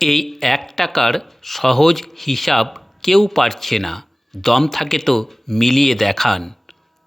এই এক টাকার সহজ হিসাব কেউ পারছে না। দম থাকে তো মিলিয়ে দেখান।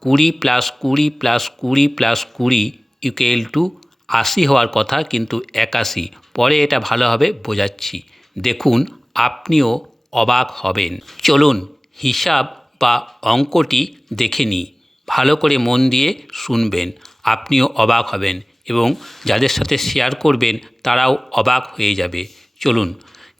কুড়ি প্লাস কুড়ি প্লাস কুড়ি প্লাস কুড়ি ইকুয়াল টু আশি হওয়ার কথা কিন্তু একাশি। পরে এটা ভালোভাবে বোঝাচ্ছি। দেখুন, আপনিও অবাক হবেন। চলুন, হিসাব বা অঙ্কটি দেখে নিই। ভালো করে মন দিয়ে শুনবেন, আপনিও অবাক হবেন এবং যাদের সাথে শেয়ার করবেন তারাও অবাক হয়ে যাবে। চলুন,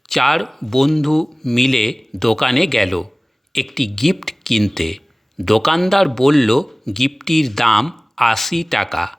চার বন্ধু মিলে দোকানে গেল একটি গিফট কিনতে। দোকানদার বলল, গিফটটির দাম আশি টাকা।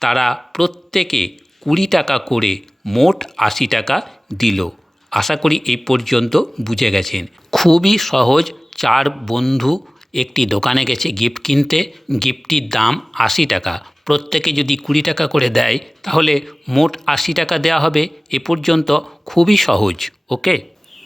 তারা প্রত্যেকে কুড়ি টাকা করে মোট আশি টাকা দিল। আশা করি এই পর্যন্ত বুঝে গেছেন। খুবই সহজ, চার বন্ধু একটি দোকানে গেছে গিফট কিনতে। গিফটটির দাম আশি টাকা। প্রত্যেকে যদি কুড়ি টাকা করে দেয়, তাহলে মোট আশি টাকা দেওয়া হবে। এ পর্যন্ত খুবই সহজ ওকে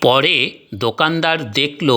পরে দোকানদার দেখল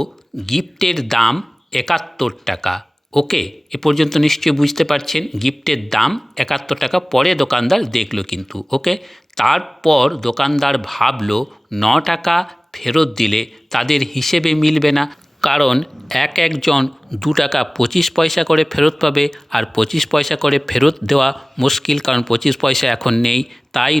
গিফটের দাম একাত্তর টাকা ওকে এ পর্যন্ত নিশ্চয়ই বুঝতে পারছেন, গিফটের দাম একাত্তর টাকা। পরে দোকানদার দেখল কিন্তু ওকে তারপর দোকানদার ভাবলো, ন টাকা ফেরত দিলে তাদের হিসেবে মিলবে না। কারণ এক একজন দু টাকা পঁচিশ পয়সা করে ফেরত পাবে আর পঁচিশ পয়সা করে ফেরত দেওয়া মুশকিল কারণ পঁচিশ পয়সা এখন নেই। তাই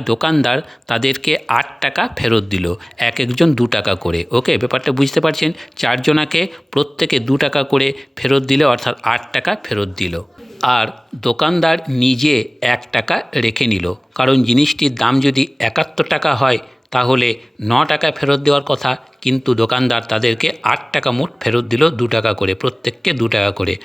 দোকানদার তাদেরকে আট টাকা ফেরত দিল, এক একজন দু টাকা করে। ওকে, ব্যাপারটা বুঝতে পারছেন? চারজনাকে প্রত্যেকে দু টাকা করে ফেরত দিল অর্থাৎ আট টাকা ফেরত দিল। আর দোকানদার নিজে এক টাকা রেখে নিল। কারণ জিনিসটির দাম যদি একাত্তর টাকা হয়, তাহলে ন টাকা ফেরত দেওয়ার কথা কিন্তু দোকানদার তাদেরকে আট টাকা মোট ফেরত দিল দু টাকা করে, প্রত্যেককে দু টাকা করে।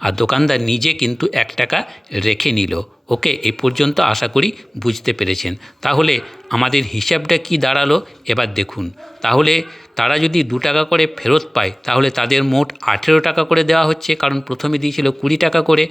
আর দোকানদার নিজে কিন্তু এক টাকা রেখে নিল। ওকে এ পর্যন্ত আশা করি বুঝতে পেরেছেন। তাহলে আমাদের হিসাবটা কি দাঁড়াল? এবার দেখুন। তাহলে তারা যদি দু টাকা করে ফেরত পায়, তাহলে তাদের মোট আঠেরো টাকা করে দেওয়া হচ্ছে। কারণ প্রথমে দিয়েছিল কুড়ি টাকা করে,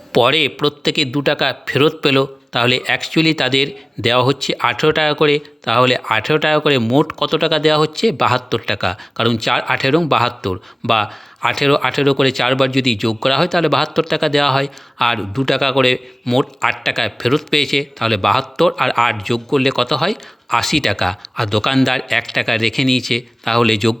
পরে প্রত্যেকে দু টাকা ফেরত পেল। তাহলে অ্যাকচুয়ালি তাদের দেওয়া হচ্ছে আঠেরো টাকা করে, তাহলে আঠেরো টাকা করে মোট কত টাকা দেওয়া হচ্ছে? বাহাত্তর টাকা। কারণ চার আঠেরো বাহাত্তর। বা আঠেরো আঠেরো করে চারবার যদি যোগ করা হয়, তাহলে বাহাত্তর টাকা দেওয়া হয়। আর দু টাকা করে মোট আট টাকা ফেরত পেয়েছে, তাহলে বাহাত্তর আর আট যোগ করলে কত হয়? আশি টাকা। আর দোকানদার এক টাকা রেখে নিয়েছে, তাহলে যোগ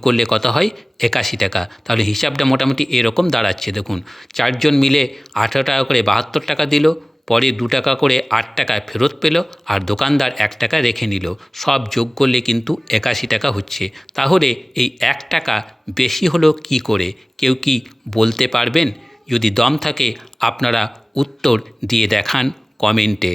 করলে কত হয়? একাশি টাকা। তাহলে হিসাবটা মোটামুটি এরকম দাঁড়াচ্ছে, দেখুন। চারজন মিলে আঠেরো টাকা করে বাহাত্তর টাকা দিল। পরে দু টাকা করে আট টাকা ফেরত পেল আর দোকানদার এক টাকা রেখে নিল। সব যোগ করলে কিন্তু একাশি টাকা হচ্ছে। তাহলে এই এক টাকা বেশি হলো কি করে? কেউ কি বলতে পারবেন? যদি দম থাকে, আপনারা উত্তর দিয়ে দেখান কমেন্টে।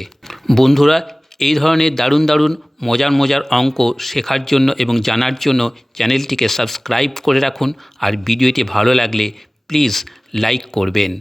বন্ধুরা, এই ধরনের দারুণ দারুণ মজার মজার অঙ্ক শেখার জন্য এবং জানার জন্য চ্যানেলটিকে সাবস্ক্রাইব করে রাখুন আর ভিডিওটি ভালো লাগলে প্লিজ লাইক করবেন।